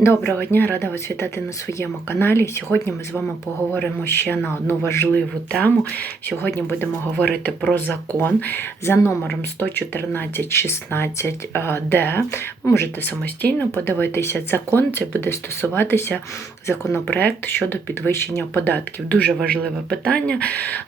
Доброго дня, рада вас вітати на своєму каналі. Сьогодні ми з вами поговоримо ще на одну важливу тему. Сьогодні будемо говорити про закон за номером 114.16Д. Ви можете самостійно подивитися. Закон це буде стосуватися законопроект щодо підвищення податків. Дуже важливе питання.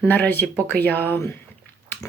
Наразі, поки я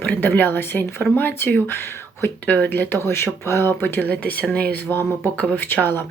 передивлялася інформацію, хоч е, для того, щоб е, поділитися нею з вами, поки вивчала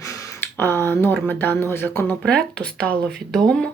норми даного законопроекту, стало відомо,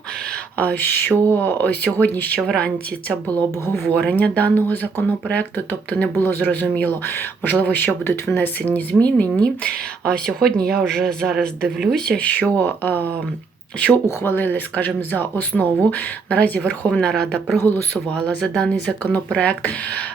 що сьогодні ще вранці це було обговорення даного законопроекту, тобто не було зрозуміло, можливо, що будуть внесені зміни. Ні. Сьогодні я вже зараз дивлюся, що. Що ухвалили, скажімо, за основу. Наразі Верховна Рада проголосувала за даний законопроект.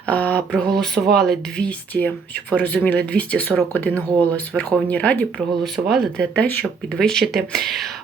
Е, Проголосували 200, щоб ви розуміли, 241 голос в Верховній Раді проголосували за те, щоб підвищити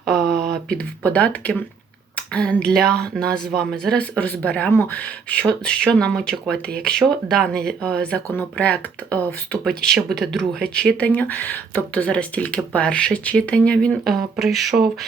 е, під податки. Для нас з вами зараз розберемо, що, що нам очікувати. Якщо даний е, законопроект е, вступить, ще буде друге читання, тобто зараз тільки перше читання він е, пройшов.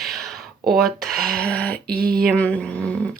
От, і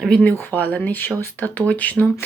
він не ухвалений ще остаточно.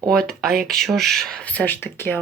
От, а якщо ж все ж таки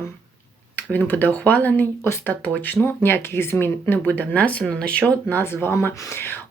він буде ухвалений остаточно, ніяких змін не буде внесено, на що нас з вами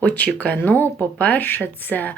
очікує. Ну, по-перше, це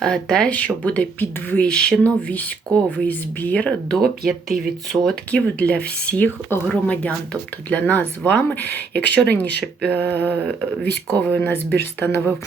е, те, що буде підвищено військовий збір до 5% для всіх громадян, тобто для нас з вами. Якщо раніше е, військовий у нас збір становив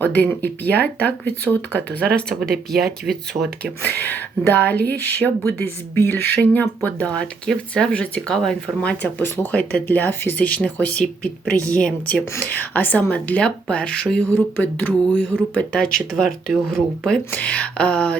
1,5 так, відсотка, то зараз це буде 5%. Далі ще буде збільшення податків. Це вже цікава інформація. Послухайте для фізичних осіб-підприємців. А саме для першої групи, другої групи та четвертої групи.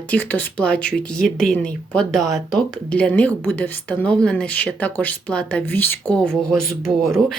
Ті, хто сплачують єдиний податок, для них буде встановлена ще також сплата військового збору.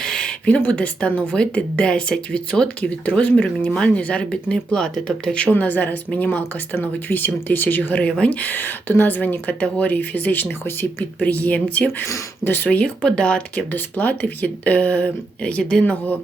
Він буде становити 10% від розміру мінімальної заробітної плати. Тобто, якщо у нас зараз мінімалка становить 8 тисяч гривень, то названі категорії фізичних осіб-підприємців до своїх податків, до сплати е, єдиного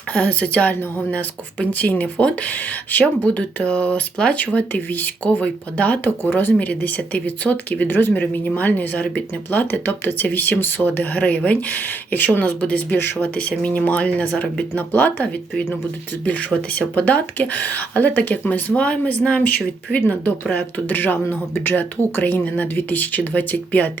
соціального внеску в пенсійний фонд, ще будуть е, сплачувати військовий податок у розмірі 10% від розміру мінімальної заробітної плати, тобто це 800 гривень. Якщо у нас буде збільшуватися мінімальна заробітна плата, відповідно будуть збільшуватися податки. Але так як ми з вами знаємо, що відповідно до проекту державного бюджету України на 2025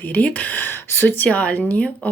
рік соціальні. е,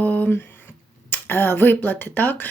е, Виплати, так,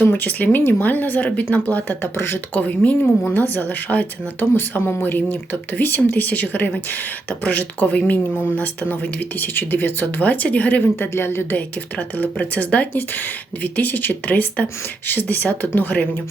тому числі мінімальна заробітна плата та прожитковий мінімум у нас залишаються на тому самому рівні, тобто 8 тисяч гривень, та прожитковий мінімум у нас становить 2920 гривень, та для людей, які втратили працездатність, 2361 гривню.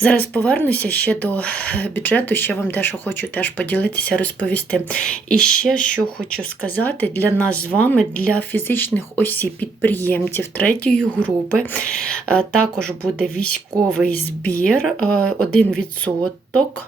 Зараз повернуся ще до е, бюджету, ще вам дещо хочу теж поділитися, розповісти. І ще що хочу сказати для нас з вами, для фізичних осіб, підприємців третьої групи, е, також буде військовий збір е, 1%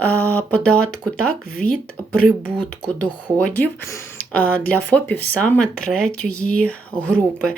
е, податку так, від прибутку доходів е, для ФОПів саме третьої групи.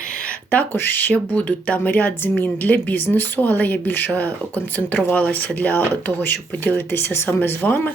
Також ще будуть там ряд змін для бізнесу, але я більше концентрувалася для того, щоб поділитися саме з вами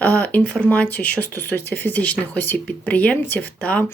е, інформацією, що стосується фізичних осіб-підприємців та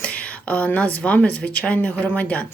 е, нас з вами, звичайних громадян.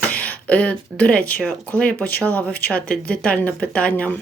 Е, До речі, коли я почала вивчати детальне питання.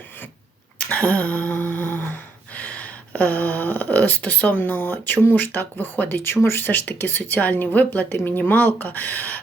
Е, Стосовно чому ж так виходить, чому ж все ж таки соціальні виплати, мінімалка,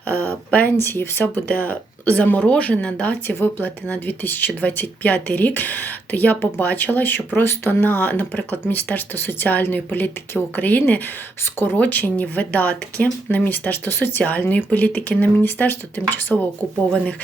е, пенсії, все буде заморожене, да, ці виплати на 2025 рік, то я побачила, що просто на, наприклад, Міністерство соціальної політики України скорочені видатки на Міністерство соціальної політики, на Міністерство тимчасово окупованих,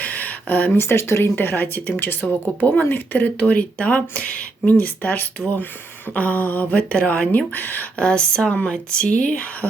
е, Міністерство реінтеграції тимчасово окупованих територій та Міністерство ветеранів. Е, Саме ці е,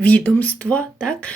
відомства, так,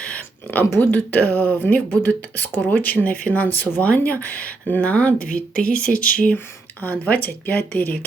будуть, е, в них будуть скорочене фінансування на 2025 рік.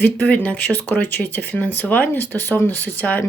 Відповідно, якщо скорочується фінансування стосовно соціаль...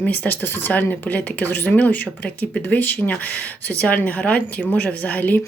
Міністерства соціальної політики, зрозуміло, що про які підвищення соціальних гарантій може взагалі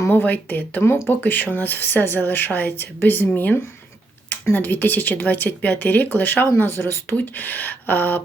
мова йти. Тому поки що у нас все залишається без змін. На 2025 рік лише у нас зростуть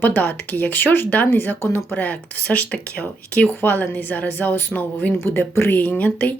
податки. Якщо ж даний законопроект, все ж таки, який ухвалений зараз за основу, він буде прийнятий,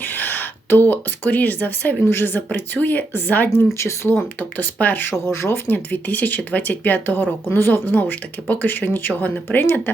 то, скоріш за все, він уже запрацює заднім числом, тобто з 1 жовтня 2025 року. Ну, знову ж таки, поки що нічого не прийнято.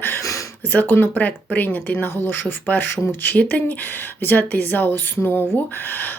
Законопроект прийнятий, наголошую, в першому читанні, взятий за основу.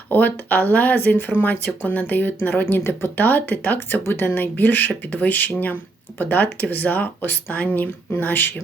От, але за інформацією, яку надають народні депутати, так, це буде найбільше підвищення податків за останні наші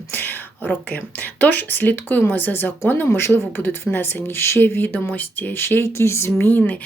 роки. Тож слідкуємо за законом, можливо, будуть внесені ще відомості, ще якісь зміни,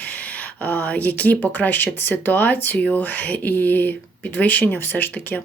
які покращать ситуацію, і підвищення все ж таки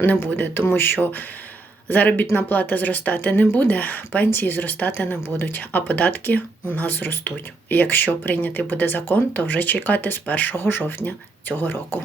не буде, тому що заробітна плата зростати не буде, пенсії зростати не будуть, а податки у нас зростуть. Якщо прийнятий буде закон, то вже чекати з 1 жовтня цього року.